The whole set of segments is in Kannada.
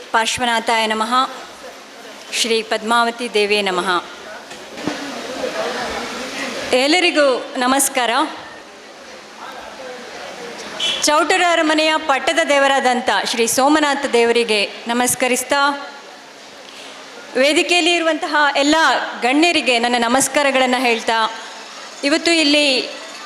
ಪಾರ್ಶ್ವನಾಥಾಯ ನಮಃ. ಶ್ರೀ ಪದ್ಮಾವತಿ ದೇವೇ ನಮಃ. ಎಲ್ಲರಿಗೂ ನಮಸ್ಕಾರ. ಚೌಟರ ಅರಮನೆಯ ಪಟ್ಟದ ದೇವರಾದಂಥ ಶ್ರೀ ಸೋಮನಾಥ ದೇವರಿಗೆ ನಮಸ್ಕರಿಸ್ತಾ, ವೇದಿಕೆಯಲ್ಲಿ ಇರುವಂತಹ ಎಲ್ಲ ಗಣ್ಯರಿಗೆ ನನ್ನ ನಮಸ್ಕಾರಗಳನ್ನು ಹೇಳ್ತಾ, ಇವತ್ತು ಇಲ್ಲಿ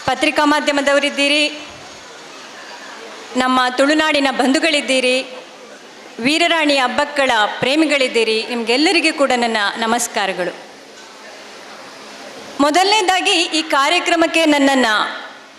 ಪತ್ರಿಕಾ ಮಾಧ್ಯಮದವರಿದ್ದೀರಿ, ನಮ್ಮ ತುಳುನಾಡಿನ ಬಂಧುಗಳಿದ್ದೀರಿ ವೀರರಾಣಿ ಹಬ್ಬಕ್ಕಳ ಪ್ರೇಮಿಗಳಿದ್ದೀರಿ. ನಿಮಗೆಲ್ಲರಿಗೂ ಕೂಡ ನನ್ನ ನಮಸ್ಕಾರಗಳು. ಮೊದಲನೇದಾಗಿ ಈ ಕಾರ್ಯಕ್ರಮಕ್ಕೆ ನನ್ನನ್ನು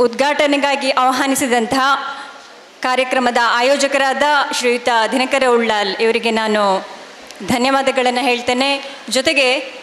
ಉದ್ಘಾಟನೆಗಾಗಿ ಆಹ್ವಾನಿಸಿದಂತಹ ಕಾರ್ಯಕ್ರಮದ ಆಯೋಜಕರಾದ ಶ್ರೀಯುತ ದಿನಕರ ಉಳ್ಳಾಲ್ ಇವರಿಗೆ ನಾನು ಧನ್ಯವಾದಗಳನ್ನು ಹೇಳ್ತೇನೆ. ಜೊತೆಗೆ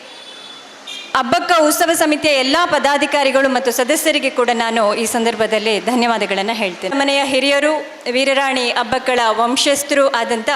ಹಬ್ಬಕ್ಕ ಉತ್ಸವ ಸಮಿತಿಯ ಎಲ್ಲ ಪದಾಧಿಕಾರಿಗಳು ಮತ್ತು ಸದಸ್ಯರಿಗೆ ಕೂಡ ನಾನು ಈ ಸಂದರ್ಭದಲ್ಲಿ ಧನ್ಯವಾದಗಳನ್ನು ಹೇಳ್ತೇನೆ. ಮನೆಯ ಹಿರಿಯರು, ವೀರರಾಣಿ ಹಬ್ಬಕ್ಕಳ ವಂಶಸ್ಥರು ಆದಂಥ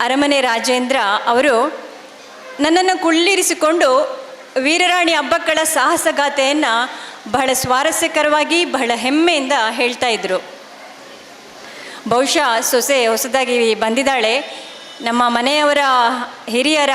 ಅರಮನೆ ರಾಜೇಂದ್ರ ಅವರು ನನ್ನನ್ನು ಕುಳ್ಳಿರಿಸಿಕೊಂಡು ವೀರರಾಣಿ ಹಬ್ಬಕ್ಕಳ ಸಾಹಸಗಾಥೆಯನ್ನು ಬಹಳ ಸ್ವಾರಸ್ಯಕರವಾಗಿ, ಬಹಳ ಹೆಮ್ಮೆಯಿಂದ ಹೇಳ್ತಾ ಇದ್ರು. ಬಹುಶಃ ಸೊಸೆ ಹೊಸದಾಗಿ ಬಂದಿದ್ದಾಳೆ. ನಮ್ಮ ಮನೆಯವರ ಹಿರಿಯರ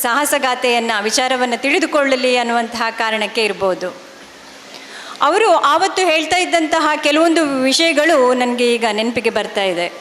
ಸಾಹಸಗಾಥೆಯನ್ನು, ವಿಚಾರವನ್ನು ತಿಳಿದುಕೊಳ್ಳಲಿ ಅನ್ನುವಂತಹ ಕಾರಣಕ್ಕೆ ಇರ್ಬೋದು. ಅವರು ಆವತ್ತು ಹೇಳ್ತಾ ಇದ್ದಂತಹ ಕೆಲವೊಂದು ವಿಷಯಗಳು ನನಗೆ ಈಗ ನೆನಪಿಗೆ ಬರ್ತಾ ಇದೆ.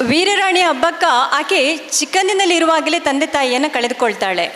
ವೀರರಾಣಿ ಹಬ್ಬಕ್ಕ ಆಕೆ ಚಿಕ್ಕಂದಿನಲ್ಲಿರುವಾಗಲೇ ತಂದೆ ತಾಯಿಯನ್ನು ಕಳೆದುಕೊಳ್ತಾಳೆ.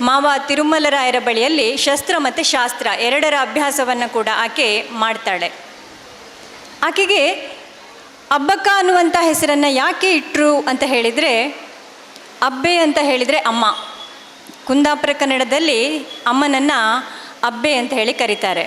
ಮಾವ ತಿರುಮಲರಾಯರ ಬಳಿಯಲ್ಲಿ ಶಸ್ತ್ರ ಮತ್ತು ಶಾಸ್ತ್ರ ಎರಡರ ಅಭ್ಯಾಸವನ್ನು ಕೂಡ ಆಕೆ ಮಾಡ್ತಾಳೆ. ಆಕೆಗೆ ಹಬ್ಬಕ್ಕ ಅನ್ನುವಂಥ ಹೆಸರನ್ನು ಯಾಕೆ ಇಟ್ಟರು ಅಂತ ಹೇಳಿದರೆ, ಅಬ್ಬೆ ಅಂತ ಹೇಳಿದರೆ ಅಮ್ಮ. ಕುಂದಾಪುರ ಕನ್ನಡದಲ್ಲಿ ಅಮ್ಮನನ್ನು ಅಬ್ಬೆ ಅಂತ ಹೇಳಿ ಕರೀತಾರೆ.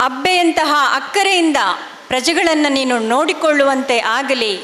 ಅಬ್ಬೆಯಂತಹ ಅಕ್ಕರೆಯಿಂದ ಪ್ರಜೆಗಳನ್ನು ನೀನು ನೋಡಿಕೊಳ್ಳುವಂತೆ ಆಗಲಿ,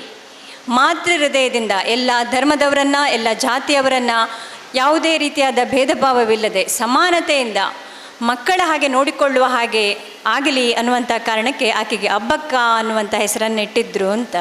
ಮಾತೃ ಹೃದಯದಿಂದ ಎಲ್ಲ ಧರ್ಮದವರನ್ನು, ಎಲ್ಲ ಜಾತಿಯವರನ್ನು ಯಾವುದೇ ರೀತಿಯಾದ ಭೇದ ಭಾವವಿಲ್ಲದೆ ಸಮಾನತೆಯಿಂದ ಮಕ್ಕಳ ಹಾಗೆ ನೋಡಿಕೊಳ್ಳುವ ಹಾಗೆ ಆಗಲಿ ಅನ್ನುವಂಥ ಕಾರಣಕ್ಕೆ ಆಕೆಗೆ ಅಬ್ಬಕ್ಕ ಅನ್ನುವಂಥ ಹೆಸರನ್ನು ಇಟ್ಟಿದ್ರು ಅಂತ.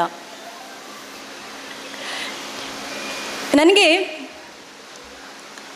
ನನಗೆ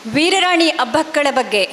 ವೀರರಾಣಿ ಅಬ್ಬಕ್ಕಳ ಬಗ್ಗೆ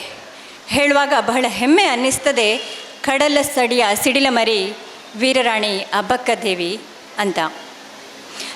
ಹೇಳುವಾಗ ಬಹಳ ಹೆಮ್ಮೆ ಅನ್ನಿಸ್ತದೆ. ಕಡಲ ಸಡಿಯ ಸಿಡಿಲ ಮರಿ ವೀರರಾಣಿ ಅಬ್ಬಕ್ಕ ದೇವಿ ಅಂತ.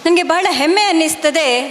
ನನಗೆ ಬಹಳ ಹೆಮ್ಮೆ ಅನ್ನಿಸ್ತದೆ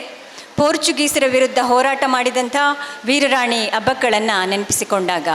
ಪೋರ್ಚುಗೀಸರ ವಿರುದ್ಧ ಹೋರಾಟ ಮಾಡಿದಂಥ ವೀರರಾಣಿ ಅಬ್ಬಕ್ಕಳನ್ನು ನೆನಪಿಸಿಕೊಂಡಾಗ.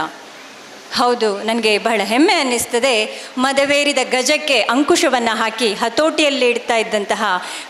ಹೌದು, ನನಗೆ ಬಹಳ ಹೆಮ್ಮೆ ಅನ್ನಿಸ್ತದೆ. ಮದವೇರಿದ ಗಜಕ್ಕೆ ಅಂಕುಶವನ್ನು ಹಾಕಿ ಹತೋಟಿಯಲ್ಲಿ ಇಡ್ತಾ ಇದ್ದಂತಹ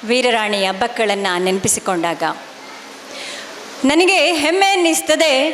ವೀರರಾಣಿ ಬಕ್ಕಳನ್ನು ನೆನಪಿಸಿಕೊಂಡಾಗ. ನನಗೆ ಹೆಮ್ಮೆ ಅನ್ನಿಸ್ತದೆ,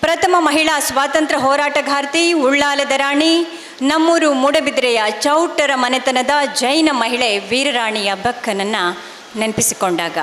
ಪ್ರಥಮ ಮಹಿಳಾ ಸ್ವಾತಂತ್ರ್ಯ ಹೋರಾಟಗಾರ್ತಿ, ಉಳ್ಳಾಲದ ರಾಣಿ, ನಮ್ಮೂರು ಮೂಡಬಿದ್ರೆಯ ಚೌಟರ ಮನೆತನದ ಜೈನ ಮಹಿಳೆ ವೀರರಾಣಿ ಹಬ್ಬಕ್ಕನನ್ನು ನೆನಪಿಸಿಕೊಂಡಾಗ.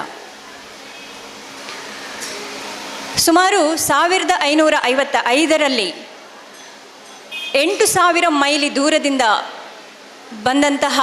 ಸುಮಾರು ಸಾವಿರದ ಐನೂರ ಐವತ್ತ ಐದರಲ್ಲಿ ಎಂಟು ಸಾವಿರ ಮೈಲಿ ದೂರದಿಂದ ಬಂದಂತಹ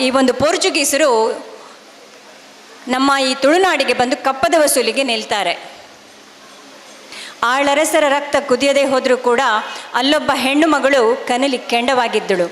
ಈ ಒಂದು ಪೋರ್ಚುಗೀಸರು ನಮ್ಮ ಈ ತುಳುನಾಡಿಗೆ ಬಂದು ಕಪ್ಪದ ವಸೂಲಿಗೆ ನಿಲ್ತಾರೆ. ಆಳರಸರ ರಕ್ತ ಕುದಿಯದೆ ಹೋದರೂ ಕೂಡ ಅಲ್ಲೊಬ್ಬ ಹೆಣ್ಣು ಮಗಳು ಕನಲಿ ಕೆಂಡವಾಗಿದ್ದಳು.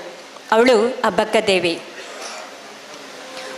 ಅವಳು ಅಬ್ಬಕ್ಕದೇವಿ.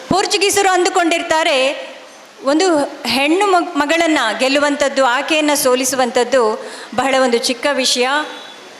ಪೋರ್ಚುಗೀಸರು ಅಂದುಕೊಂಡಿರ್ತಾರೆ ಒಂದು ಹೆಣ್ಣು ಮಗ, ಮಗಳನ್ನು ಗೆಲ್ಲುವಂಥದ್ದು, ಆಕೆಯನ್ನು ಸೋಲಿಸುವಂಥದ್ದು ಬಹಳ ಒಂದು ಚಿಕ್ಕ ವಿಷಯ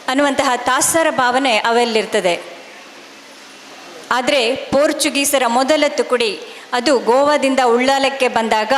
ಅನ್ನುವಂತಹ ತಾತ್ಸರ ಭಾವನೆ ಅವೆಲ್ಲಿರ್ತದೆ. ಆದರೆ ಪೋರ್ಚುಗೀಸರ ಮೊದಲ ತುಕುಡಿ ಅದು ಗೋವಾದಿಂದ ಉಳ್ಳಾಲಕ್ಕೆ ಬಂದಾಗ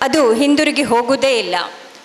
ಅದು ಹಿಂದಿರುಗಿ ಹೋಗುವುದೇ ಇಲ್ಲ.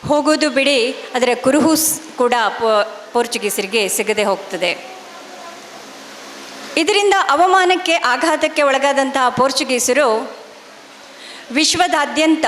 ಹೋಗೋದು ಬಿಡಿ ಅದರ ಕುರುಹುಸ್ ಕೂಡ ಪೋರ್ಚುಗೀಸರಿಗೆ ಸಿಗದೆ ಹೋಗ್ತದೆ. ಇದರಿಂದ ಅವಮಾನಕ್ಕೆ, ಆಘಾತಕ್ಕೆ ಒಳಗಾದಂತಹ ಪೋರ್ಚುಗೀಸರು ವಿಶ್ವದಾದ್ಯಂತ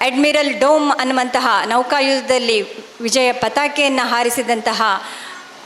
ಅಡ್ಮಿರಲ್ ಡೋಮ್ ಅನ್ನುವಂತಹ ನೌಕಾಯುದ್ಧದಲ್ಲಿ ವಿಜಯ ಪತಾಕೆಯನ್ನು ಹಾರಿಸಿದಂತಹ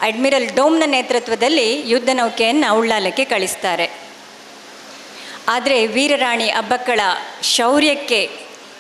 ಅಡ್ಮಿರಲ್ ಡೋಮ್ನ ನೇತೃತ್ವದಲ್ಲಿ ಯುದ್ಧ ನೌಕೆಯನ್ನು ಉಳ್ಳಾಲಕ್ಕೆ ಕಳಿಸ್ತಾರೆ. ಆದರೆ ವೀರರಾಣಿ ಅಬ್ಬಕ್ಕಳ ಶೌರ್ಯಕ್ಕೆ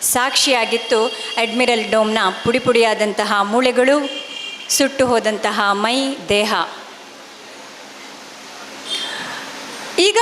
ಸಾಕ್ಷಿಯಾಗಿತ್ತು ಅಡ್ಮಿರಲ್ ಡೋಮ್ನ ಪುಡಿ ಪುಡಿಯಾದಂತಹ ಮೂಳೆಗಳು, ಸುಟ್ಟು ಹೋದಂತಹ ಮೈ ದೇಹ. ಈಗ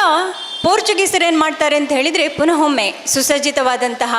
ಪೋರ್ಚುಗೀಸರು ಏನು ಮಾಡ್ತಾರೆ ಅಂತ ಹೇಳಿದರೆ ಪುನಃ ಒಮ್ಮೆ ಸುಸಜ್ಜಿತವಾದಂತಹ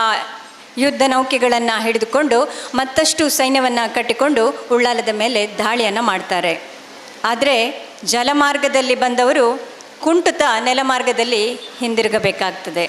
ಯುದ್ಧ ನೌಕೆಗಳನ್ನು ಹಿಡಿದುಕೊಂಡು ಮತ್ತಷ್ಟು ಸೈನ್ಯವನ್ನು ಕಟ್ಟಿಕೊಂಡು ಉಳ್ಳಾಲದ ಮೇಲೆ ದಾಳಿಯನ್ನು ಮಾಡ್ತಾರೆ. ಆದರೆ ಜಲಮಾರ್ಗದಲ್ಲಿ ಬಂದವರು ಕುಂಟುತ ನೆಲಮಾರ್ಗದಲ್ಲಿ ಹಿಂದಿರುಗಬೇಕಾಗ್ತದೆ.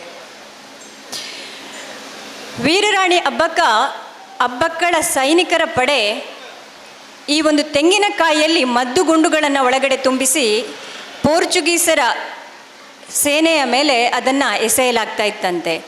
ವೀರರಾಣಿ ಹಬ್ಬಕ್ಕ ಹಬ್ಬಕ್ಕಳ ಸೈನಿಕರ ಪಡೆ ಈ ಒಂದು ತೆಂಗಿನಕಾಯಿಯಲ್ಲಿ ಮದ್ದು ಗುಂಡುಗಳನ್ನು ಒಳಗಡೆ ತುಂಬಿಸಿ ಪೋರ್ಚುಗೀಸರ ಸೇನೆಯ ಮೇಲೆ ಅದನ್ನು ಎಸೆಯಲಾಗ್ತಾ ಇತ್ತಂತೆ.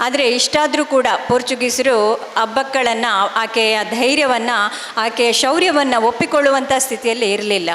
ಆದರೆ ಇಷ್ಟಾದರೂ ಕೂಡ ಪೋರ್ಚುಗೀಸರು ಹಬ್ಬಕ್ಕಳನ್ನು ಆಕೆಯ ಧೈರ್ಯವನ್ನು, ಆಕೆಯ ಶೌರ್ಯವನ್ನು ಒಪ್ಪಿಕೊಳ್ಳುವಂಥ ಸ್ಥಿತಿಯಲ್ಲಿ ಇರಲಿಲ್ಲ.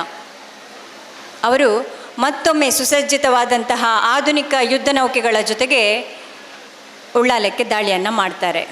ಅವರು ಮತ್ತೊಮ್ಮೆ ಸುಸಜ್ಜಿತವಾದಂತಹ ಆಧುನಿಕ ಯುದ್ಧ ನೌಕೆಗಳ ಜೊತೆಗೆ ಉಳ್ಳಾಲಕ್ಕೆ ದಾಳಿಯನ್ನು ಮಾಡ್ತಾರೆ.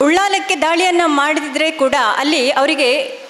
ಉಳ್ಳಾಲಕ್ಕೆ ದಾಳಿಯನ್ನು ಮಾಡಿದರೆ ಕೂಡ ಅಲ್ಲಿ ಅವರಿಗೆ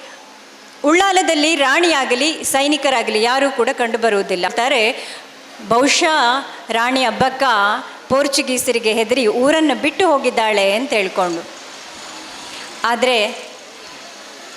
ಉಳ್ಳಾಲದಲ್ಲಿ ರಾಣಿಯಾಗಲಿ, ಸೈನಿಕರಾಗಲಿ ಯಾರೂ ಕೂಡ ಕಂಡುಬರುವುದಿಲ್ಲ. ಅಂತಾರೆ, ಬಹುಶಃ ರಾಣಿ ಹಬ್ಬಕ್ಕ ಪೋರ್ಚುಗೀಸರಿಗೆ ಹೆದರಿ ಊರನ್ನು ಬಿಟ್ಟು ಹೋಗಿದ್ದಾಳೆ ಅಂತ ಹೇಳ್ಕೊಂಡು. ಆದರೆ,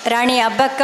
ರಾಣಿ ಹಬ್ಬಕ್ಕ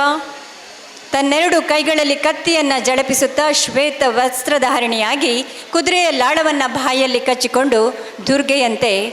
ತನ್ನೆರಡು ಕೈಗಳಲ್ಲಿ ಕತ್ತಿಯನ್ನು ಜಳಪಿಸುತ್ತಾ ಶ್ವೇತ ವಸ್ತ್ರಧಾರಣಿಯಾಗಿ ಕುದುರೆಯ ಲಾಳವನ್ನು ಬಾಯಲ್ಲಿ ಕಚ್ಚಿಕೊಂಡು ದುರ್ಗೆಯಂತೆ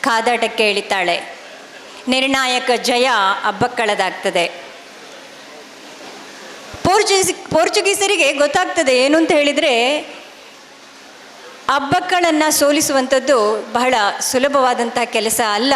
ಕಾದಾಟಕ್ಕೆ ಇಳಿತಾಳೆ. ನಿರ್ಣಾಯಕ ಜಯ ಹಬ್ಬಕ್ಕಳದಾಗ್ತದೆ. ಪೋರ್ಚುಗೀಸ್, ಪೋರ್ಚುಗೀಸರಿಗೆ ಗೊತ್ತಾಗ್ತದೆ ಏನು ಅಂತ ಹೇಳಿದರೆ ಅಬ್ಬಕ್ಕಳನ್ನು ಸೋಲಿಸುವಂಥದ್ದು ಬಹಳ ಸುಲಭವಾದಂಥ ಕೆಲಸ ಅಲ್ಲ.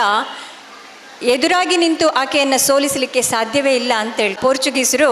ಎದುರಾಗಿ ನಿಂತು ಆಕೆಯನ್ನು ಸೋಲಿಸಲಿಕ್ಕೆ ಸಾಧ್ಯವೇ ಇಲ್ಲ ಅಂತೇಳಿ ಪೋರ್ಚುಗೀಸರು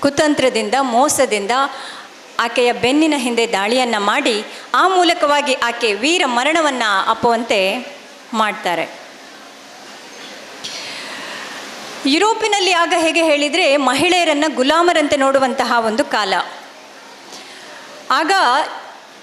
ಕುತಂತ್ರದಿಂದ, ಮೋಸದಿಂದ ಆಕೆಯ ಬೆನ್ನಿನ ಹಿಂದೆ ದಾಳಿಯನ್ನು ಮಾಡಿ, ಆ ಮೂಲಕವಾಗಿ ಆಕೆ ವೀರ ಮರಣವನ್ನು ಅಪ್ಪುವಂತೆ ಮಾಡ್ತಾರೆ. ಯುರೋಪಿನಲ್ಲಿ ಆಗ ಹೇಗೆ ಹೇಳಿದರೆ ಮಹಿಳೆಯರನ್ನು ಗುಲಾಮರಂತೆ ನೋಡುವಂತಹ ಒಂದು ಕಾಲ. ಆಗ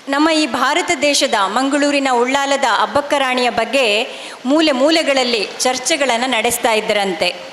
ನಮ್ಮ ಈ ಭಾರತ ದೇಶದ ಮಂಗಳೂರಿನ ಉಳ್ಳಾಲದ ಅಬ್ಬಕ್ಕರಾಣಿಯ ಬಗ್ಗೆ ಮೂಲೆ ಮೂಲೆಗಳಲ್ಲಿ ಚರ್ಚೆಗಳನ್ನು ನಡೆಸ್ತಾ ಇದ್ದರಂತೆ.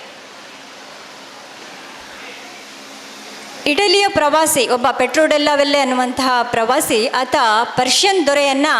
ಇಟಲಿಯ ಪ್ರವಾಸಿ, ಒಬ್ಬ ಪೆಟ್ರೋಡೆಲ್ಲವೆಲ್ಲೆ ಅನ್ನುವಂತಹ ಪ್ರವಾಸಿ, ಆತ ಪರ್ಷಿಯನ್ ದೊರೆಯನ್ನು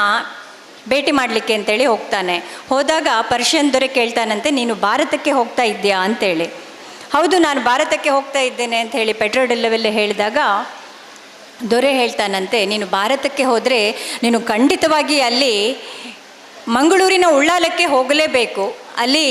ಭೇಟಿ ಮಾಡಲಿಕ್ಕೆ ಅಂತೇಳಿ ಹೋಗ್ತಾನೆ. ಹೋದಾಗ ಪರ್ಷಿಯನ್ ದೊರೆ ಕೇಳ್ತಾನಂತೆ, ನೀನು ಭಾರತಕ್ಕೆ ಹೋಗ್ತಾ ಇದ್ದೀಯಾ ಅಂತೇಳಿ. ಹೌದು, ನಾನು ಭಾರತಕ್ಕೆ ಹೋಗ್ತಾ ಇದ್ದೇನೆ ಅಂತ ಹೇಳಿ ಪೆಟ್ರೋಡೆಲ್ಲವೆಲ್ಲ ಹೇಳಿದಾಗ ದೊರೆ ಹೇಳ್ತಾನಂತೆ, ನೀನು ಭಾರತಕ್ಕೆ ಹೋದರೆ ನೀನು ಖಂಡಿತವಾಗಿ ಅಲ್ಲಿ ಮಂಗಳೂರಿನ ಉಳ್ಳಾಲಕ್ಕೆ ಹೋಗಲೇಬೇಕು. ಅಲ್ಲಿ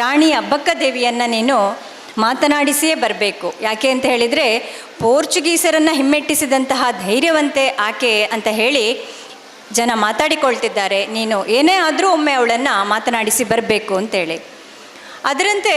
ರಾಣಿ ಅಬ್ಬಕ್ಕ ದೇವಿಯನ್ನು ನೀನು ಮಾತನಾಡಿಸಿಯೇ ಬರಬೇಕು. ಯಾಕೆ ಅಂತ ಹೇಳಿದರೆ ಪೋರ್ಚುಗೀಸರನ್ನು ಹಿಮ್ಮೆಟ್ಟಿಸಿದಂತಹ ಧೈರ್ಯವಂತೆ ಆಕೆ ಅಂತ ಹೇಳಿ ಜನ ಮಾತಾಡಿಕೊಳ್ತಿದ್ದಾರೆ. ನೀನು ಏನೇ ಆದರೂ ಒಮ್ಮೆ ಅವಳನ್ನು ಮಾತನಾಡಿಸಿ ಬರಬೇಕು ಅಂತೇಳಿ. ಅದರಂತೆ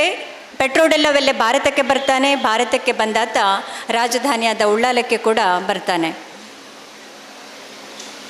ಪೆಟ್ರೋಡೆಲ್ಲವೆಲ್ಲೇ ಭಾರತಕ್ಕೆ ಬರ್ತಾನೆ. ಭಾರತಕ್ಕೆ ಬಂದಾತ ರಾಜಧಾನಿಯಾದ ಉಳ್ಳಾಲಕ್ಕೆ ಕೂಡ ಬರ್ತಾನೆ.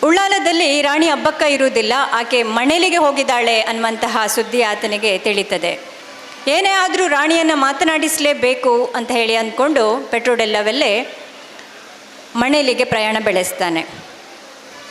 ಉಳ್ಳಾಲದಲ್ಲಿ ರಾಣಿ ಹಬ್ಬಕ್ಕ ಇರುವುದಿಲ್ಲ. ಆಕೆ ಮಣೆಲಿಗೆ ಹೋಗಿದ್ದಾಳೆ ಅನ್ನುವಂತಹ ಸುದ್ದಿ ಆತನಿಗೆ ತಿಳಿತದೆ. ಏನೇ ಆದರೂ ರಾಣಿಯನ್ನು ಮಾತನಾಡಿಸಲೇಬೇಕು ಅಂತ ಹೇಳಿ ಅಂದ್ಕೊಂಡು ಪೆಟ್ರೋಡೆಲ್ಲವೆಲ್ಲೇ ಮಣೆಲಿಗೆ ಪ್ರಯಾಣ ಬೆಳೆಸ್ತಾನೆ.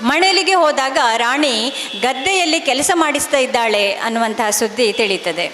ಮಣೇಲಿಗೆ ಹೋದಾಗ ರಾಣಿ ಗದ್ದೆಯಲ್ಲಿ ಕೆಲಸ ಮಾಡಿಸ್ತಾ ಇದ್ದಾಳೆ ಅನ್ನುವಂತಹ ಸುದ್ದಿ ತಿಳಿತದೆ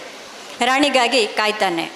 ರಾಣಿಗಾಗಿ ಕಾಯ್ತಾನೆ.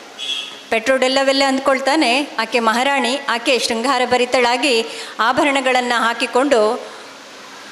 ಪೆಟ್ರೋಡೆಲ್ಲವೆಲ್ಲ ಅಂದ್ಕೊಳ್ತಾನೆ. ಆಕೆ ಮಹಾರಾಣಿ, ಆಕೆ ಶೃಂಗಾರ ಭರಿತಳಾಗಿ ಆಭರಣಗಳನ್ನು ಹಾಕಿಕೊಂಡು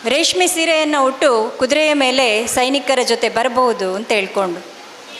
ರೇಷ್ಮೆ ಸೀರೆಯನ್ನು ಉಟ್ಟು ಕುದುರೆಯ ಮೇಲೆ ಸೈನಿಕರ ಜೊತೆ ಬರಬಹುದು ಅಂತ ಹೇಳ್ಕೊಂಡು.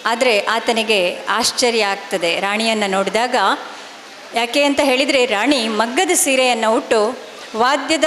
ಆದರೆ ಆತನಿಗೆ ಆಶ್ಚರ್ಯ ಆಗ್ತದೆ ರಾಣಿಯನ್ನು ನೋಡಿದಾಗ. ಯಾಕೆ ಅಂತ ಹೇಳಿದರೆ ರಾಣಿ ಮಗ್ಗದ ಸೀರೆಯನ್ನು ಉಟ್ಟು ವಾದ್ಯದ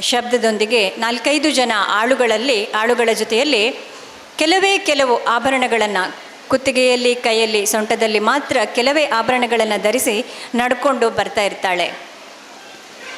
ಶಬ್ದದೊಂದಿಗೆ ನಾಲ್ಕೈದು ಜನ ಆಳುಗಳಲ್ಲಿ, ಆಳುಗಳ ಜೊತೆಯಲ್ಲಿ ಕೆಲವೇ ಕೆಲವು ಆಭರಣಗಳನ್ನು ಕುತ್ತಿಗೆಯಲ್ಲಿ, ಕೈಯಲ್ಲಿ, ಸೊಂಟದಲ್ಲಿ ಮಾತ್ರ ಕೆಲವೇ ಆಭರಣಗಳನ್ನು ಧರಿಸಿ ನಡ್ಕೊಂಡು ಬರ್ತಾ ಇರ್ತಾಳೆ.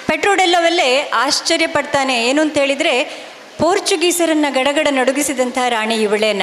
ಪೆಟ್ರೋಡೆಲ್ಲವಲ್ಲೇ ಆಶ್ಚರ್ಯ ಪಡ್ತಾನೆ ಏನು ಅಂತ ಹೇಳಿದರೆ ಪೋರ್ಚುಗೀಸರನ್ನು ಗಡಗಡ ನಡುಗಿಸಿದಂತಹ ರಾಣಿ ಇವಳೇನ?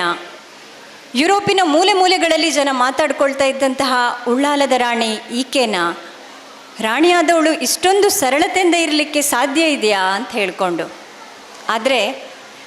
ಯುರೋಪಿನ ಮೂಲೆ ಮೂಲೆಗಳಲ್ಲಿ ಜನ ಮಾತಾಡ್ಕೊಳ್ತಾ ಇದ್ದಂತಹ ಉಳ್ಳಾಲದ ರಾಣಿ ಈಕೆನಾ? ರಾಣಿಯಾದವಳು ಇಷ್ಟೊಂದು ಸರಳತೆಯಿಂದ ಇರಲಿಕ್ಕೆ ಸಾಧ್ಯ ಇದೆಯಾ ಅಂತ ಹೇಳಿಕೊಂಡು. ಆದರೆ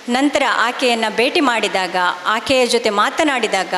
ನಂತರ ಆಕೆಯನ್ನು ಭೇಟಿ ಮಾಡಿದಾಗ, ಆಕೆಯ ಜೊತೆ ಮಾತನಾಡಿದಾಗ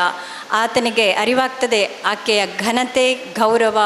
ಆತನಿಗೆ ಅರಿವಾಗ್ತದೆ, ಆಕೆಯ ಘನತೆ, ಗೌರವ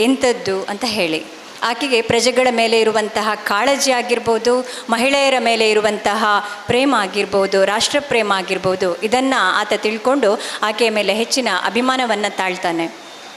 ಎಂಥದ್ದು ಅಂತ ಹೇಳಿ. ಆಕೆಗೆ ಪ್ರಜೆಗಳ ಮೇಲೆ ಇರುವಂತಹ ಕಾಳಜಿ ಆಗಿರ್ಬೋದು, ಮಹಿಳೆಯರ ಮೇಲೆ ಇರುವಂತಹ ಪ್ರೇಮ ಆಗಿರ್ಬೋದು ರಾಷ್ಟ್ರ ಪ್ರೇಮ ಆಗಿರ್ಬೋದು, ಇದನ್ನು ಆತ ತಿಳ್ಕೊಂಡು ಆಕೆಯ ಮೇಲೆ ಹೆಚ್ಚಿನ ಅಭಿಮಾನವನ್ನು ತಾಳ್ತಾನೆ.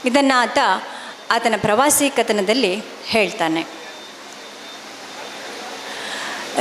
ಇದನ್ನು ಆತ ಆತನ ಪ್ರವಾಸಿ ಕಥನದಲ್ಲಿ ಹೇಳ್ತಾನೆ.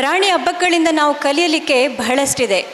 ರಾಣಿ ಹಬ್ಬಗಳಿಂದ ನಾವು ಕಲಿಯಲಿಕ್ಕೆ ಬಹಳಷ್ಟಿದೆ.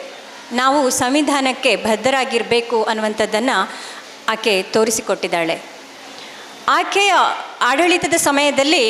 ನಾವು ಸಂವಿಧಾನಕ್ಕೆ ಬದ್ಧರಾಗಿರಬೇಕು ಅನ್ನುವಂಥದ್ದನ್ನು ಆಕೆ ತೋರಿಸಿಕೊಟ್ಟಿದ್ದಾಳೆ. ಆಕೆಯ ಆಡಳಿತದ ಸಮಯದಲ್ಲಿ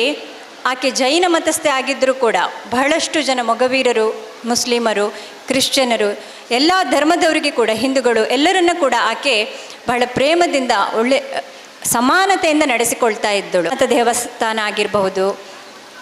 ಆಕೆ ಜೈನ ಮತಸ್ಥೆ ಆಗಿದ್ದರೂ ಕೂಡ ಬಹಳಷ್ಟು ಜನ ಮೊಗವೀರರು, ಮುಸ್ಲಿಮರು, ಕ್ರಿಶ್ಚಿಯನರು, ಎಲ್ಲ ಧರ್ಮದವರಿಗೆ ಕೂಡ ಹಿಂದೂಗಳು ಎಲ್ಲರನ್ನ ಕೂಡ ಆಕೆ ಬಹಳ ಪ್ರೇಮದಿಂದ ಒಳ್ಳೆ ಸಮಾನತೆಯಿಂದ ನಡೆಸಿಕೊಳ್ತಾ ಇದ್ದಳು. ಮತ್ತು ದೇವಸ್ಥಾನ ಆಗಿರಬಹುದು,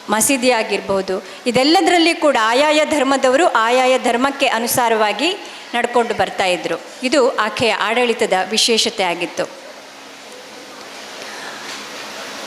ಮಸೀದಿ ಆಗಿರ್ಬೋದು ಇದೆಲ್ಲದರಲ್ಲಿ ಕೂಡ ಆಯಾಯ ಧರ್ಮದವರು ಆಯಾಯ ಧರ್ಮಕ್ಕೆ ಅನುಸಾರವಾಗಿ ನಡ್ಕೊಂಡು ಬರ್ತಾ ಇದ್ರು. ಇದು ಆಕೆಯ ಆಡಳಿತದ ವಿಶೇಷತೆ ಆಗಿತ್ತು.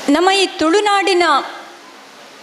ನಮ್ಮ ಈ ತುಳುನಾಡಿನ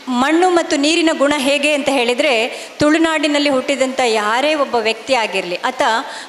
ಮಣ್ಣು ಮತ್ತು ನೀರಿನ ಗುಣ ಹೇಗೆ ಅಂತ ಹೇಳಿದರೆ, ತುಳುನಾಡಿನಲ್ಲಿ ಹುಟ್ಟಿದಂಥ ಯಾರೇ ಒಬ್ಬ ವ್ಯಕ್ತಿ ಆಗಿರಲಿ, ಆತ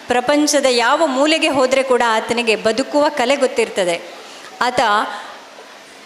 ಪ್ರಪಂಚದ ಯಾವ ಮೂಲೆಗೆ ಹೋದರೆ ಕೂಡ ಆತನಿಗೆ ಬದುಕುವ ಕಲೆ ಗೊತ್ತಿರ್ತದೆ. ಆತ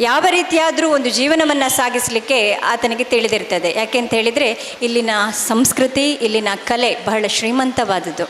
ಯಾವ ರೀತಿಯಾದರೂ ಒಂದು ಜೀವನವನ್ನು ಸಾಗಿಸಲಿಕ್ಕೆ ಆತನಿಗೆ ತಿಳಿದಿರ್ತದೆ. ಯಾಕೆ ಅಂತ ಹೇಳಿದರೆ, ಇಲ್ಲಿನ ಸಂಸ್ಕೃತಿ, ಇಲ್ಲಿನ ಕಲೆ ಬಹಳ ಶ್ರೀಮಂತವಾದುದು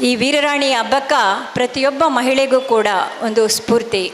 ಈ ವೀರರಾಣಿ ಹಬ್ಬಕ್ಕ ಪ್ರತಿಯೊಬ್ಬ ಮಹಿಳೆಗೂ ಕೂಡ ಒಂದು ಸ್ಫೂರ್ತಿ.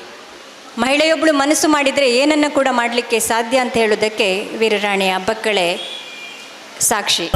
ಮಹಿಳೆಯೊಬ್ಬಳು ಮನಸ್ಸು ಮಾಡಿದರೆ ಏನನ್ನು ಕೂಡ ಮಾಡಲಿಕ್ಕೆ ಸಾಧ್ಯ ಅಂತ ಹೇಳೋದಕ್ಕೆ ವೀರರಾಣಿ ಹಬ್ಬಕ್ಕಳೇ ಸಾಕ್ಷಿ.